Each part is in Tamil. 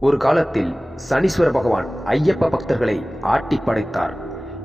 ஒரு காலத்தில் சனீஸ்வர பகவான் ஐயப்ப பக்தர்களை ஆட்டி படைத்தார்.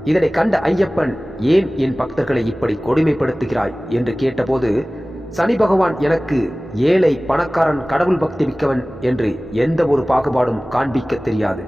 இதனை கண்ட ஐயப்பன் ஏன் என் பக்தர்களை இப்படி கொடுமைப்படுத்துகிறாய்? என்று கேட்டபோது சனி பகவான் எனக்கு ஏழை பணக்காரன் கடவுள் பக்தி மிக்கவன் என்று எந்த ஒரு பாகுபாடும் காண்பிக்க தெரியாது.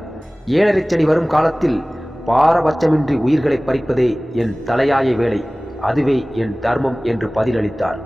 ஏழரை சனி வரும் காலத்தில் பாரபட்சமின்றி உயிர்களை பறிப்பதே என் தலையாய வேலை. அதுவே என் தர்மம் என்று பதிலளித்தார்.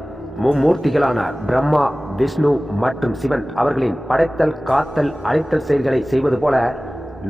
மும்மூர்த்திகளான பிரம்மா விஷ்ணு மற்றும் சிவன் அவர்களின் படைத்தல் காத்தல் அழைத்தல் செயல்களை செய்வது போல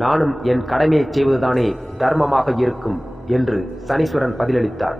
நானும் என் கடமையை செய்வதுதானே தர்மமாக இருக்கும் என்று சனீஸ்வரன் பதிலளித்தார்.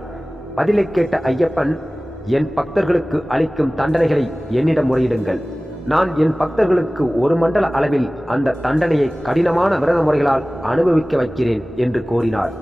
பதிலை கேட்ட ஐயப்பன் என் பக்தர்களுக்கு அளிக்கும் தண்டனைகளை என்னிடம் முறையிடுங்கள். நான் என் பக்தர்களுக்கு ஒரு மண்டல அளவில் அந்த தண்டனையை கடினமான விரத முறைகளால் அனுபவிக்க வைக்கிறேன் என்று கோரினார்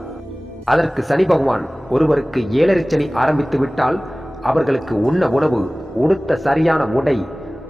அதற்கு சனி பகவான் ஒருவருக்கு ஏழரை சனி ஆரம்பித்து விட்டால் அவர்களுக்கு உண்ண உணவு உடுத்த சரியான உடை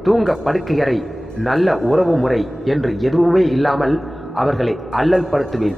தூங்க படுக்கையறை நல்ல உறவு முறை என்று எதுவுமே இல்லாமல் அவர்களை அல்லல் படுத்துவேன்.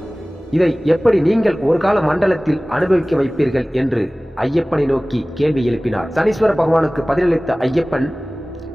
இதை எப்படி நீங்கள் ஒரு கால மண்டலத்தில் அனுபவிக்க வைப்பீர்கள் என்று ஐயப்பனை நோக்கி கேள்வி எழுப்பினார். சனீஸ்வர பகவானுக்கு பதிலளித்த ஐயப்பன்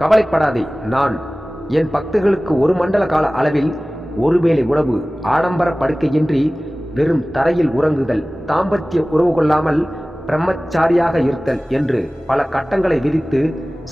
கவலைப்படாதே நான் என் பக்தர்களுக்கு ஒரு மண்டல கால அளவில் ஒருவேளை உணவு ஆடம்பர படுக்கையின்றி வெறும் தரையில் உறங்குதல் தாம்பத்திய உறவு கொள்ளாமல் பிரம்மச்சாரியாக இருத்தல் என்று பல கட்டங்களை விதித்து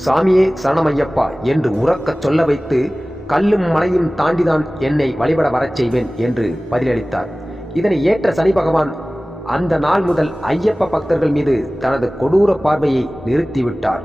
சாமியே சரணமையப்பா என்று உறக்கச் சொல்ல வைத்து கல்லும் மலையும் தாண்டிதான் என்னை வழிபட வரச் செய்வேன் என்று பதிலளித்தார். இதனை ஏற்ற சனி பகவான் அந்த நாள் முதல் ஐயப்ப பக்தர்கள் மீது தனது கொடூர பார்வையை நிறுத்திவிட்டார்.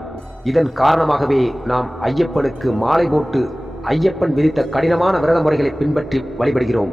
இதன் காரணமாகவே நாம் ஐயப்பனுக்கு மாலை போட்டு ஐயப்பன் விதித்த கடினமான விரத முறைகளை பின்பற்றி வழிபடுகிறோம்.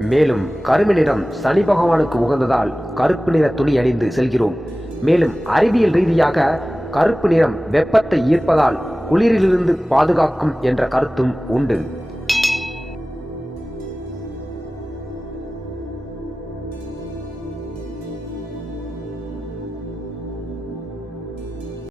மேலும் கருமை நிறம் சனி பகவானுக்கு உகந்ததால் கருப்பு நிற துணி அணிந்து செல்கிறோம். மேலும் அறிவியல் ரீதியாக கருப்பு நிறம் வெப்பத்தை ஈர்ப்பதால் குளிரிலிருந்து பாதுகாக்கும் என்ற கருத்தும் உண்டு.